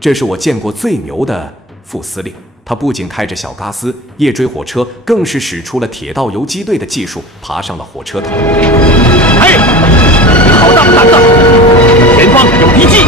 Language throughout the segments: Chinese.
这是我见过最牛的副司令。他不仅开着小嘎斯夜追火车，更是使出了铁道游击队的技术，爬上了火车头。哎，你好大的胆子！前方有敌机！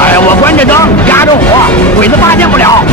哎，我关着灯，压着火，鬼子发现不了。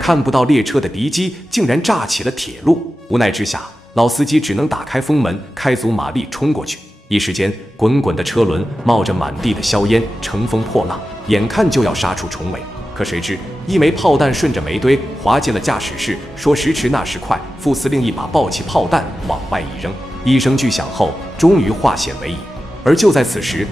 看不到列车的敌机竟然炸起了铁路，无奈之下，老司机只能打开风门，开足马力冲过去。一时间，滚滚的车轮冒着满地的硝烟，乘风破浪，眼看就要杀出重围。可谁知，一枚炮弹顺着煤堆滑进了驾驶室。说时迟，那时快，副司令一把抱起炮弹往外一扔，一声巨响后，终于化险为夷。而就在此时，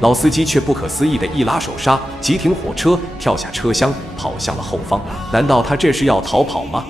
老司机却不可思议的一拉手刹，急停火车，跳下车厢，跑向了后方。难道他这是要逃跑吗？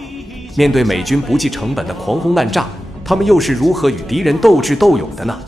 面对美军不计成本的狂轰滥炸，他们又是如何与敌人斗智斗勇的呢？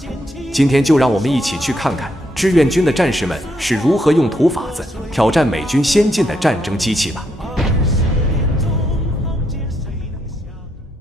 今天就让我们一起去看看志愿军的战士们是如何用土法子挑战美军先进的战争机器吧。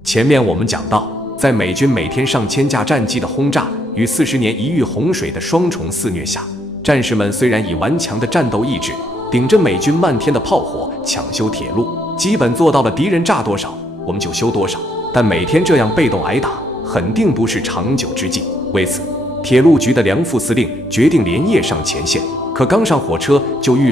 前面我们讲到，在美军每天上千架战机的轰炸与四十年一遇洪水的双重肆虐下，战士们虽然以顽强的战斗意志顶着美军漫天的炮火抢修铁路，基本做到了敌人炸多少我们就修多少，但每天这样被动挨打，肯定不是长久之计。为此，铁路局的梁副司令决定连夜上前线，可刚上火车就遇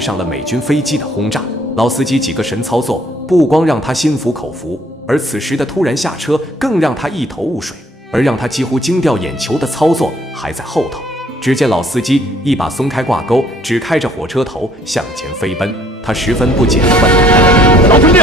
上了美军飞机的轰炸。老司机几个神操作，不光让他心服口服，而此时的突然下车更让他一头雾水。而让他几乎惊掉眼球的操作还在后头。只见老司机一把松开挂钩，只开着火车头向前飞奔。他十分不解地问：“老兄弟，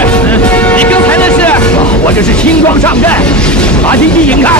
你刚才那是？我这是轻装上阵，把敌机引开。”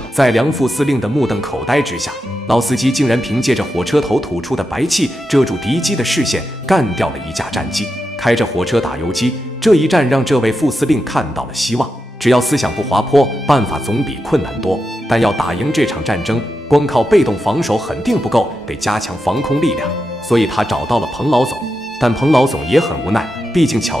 在梁副司令的目瞪口呆之下，老司机竟然凭借着火车头吐出的白气遮住敌机的视线，干掉了一架战机，开着火车打游击。这一战让这位副司令看到了希望。只要思想不滑坡，办法总比困难多。但要打赢这场战争，光靠被动防守肯定不够，得加强防空力量。所以他找到了彭老总，但彭老总也很无奈，毕竟巧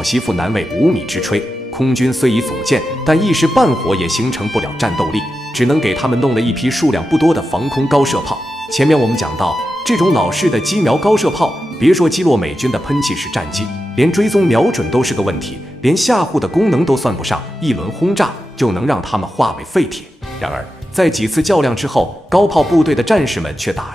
媳妇难为无米之炊。空军虽已组建，但一时半会也形成不了战斗力。只能给他们弄了一批数量不多的防空高射炮。前面我们讲到，这种老式的机瞄高射炮，别说击落美军的喷气式战机，连追踪瞄准都是个问题，连吓唬的功能都算不上，一轮轰炸就能让他们化为废铁。然而，在几次较量之后，高炮部队的战士们却打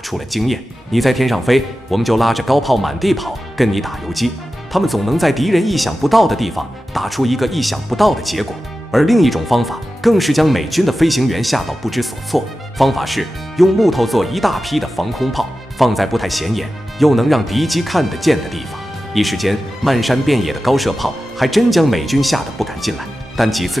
出了经验：你在天上飞，我们就拉着高炮满地跑，跟你打游击。他们总能在敌人意想不到的地方打出一个意想不到的结果。而另一种方法，更是将美军的飞行员吓到不知所措。方法是用木头做一大批的防空炮，放在不太显眼又能让敌机看得见的地方。一时间，漫山遍野的高射炮还真将美军吓得不敢进来。但几次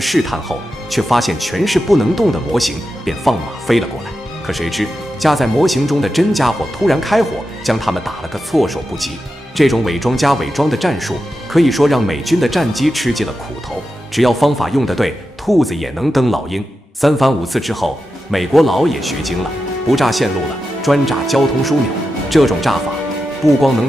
试探后，却发现全是不能动的模型，便放马飞了过来。可谁知夹在模型中的真家伙突然开火，将他们打了个措手不及。这种伪装加伪装的战术，可以说让美军的战机吃尽了苦头。只要方法用得对，兔子也能登老鹰。三番五次之后，美国佬也学精了，不炸线路了，专炸交通枢纽。这种炸法不光能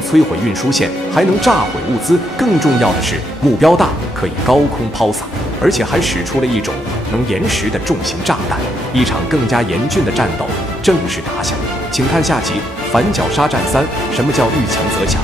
摧毁运输线，还能炸毁物资。更重要的是，目标大，可以高空抛洒，而且还使出了一种能延时的重型炸弹。一场更加严峻的战斗正式打响。请看下集《反绞杀战三》，什么叫遇强则强？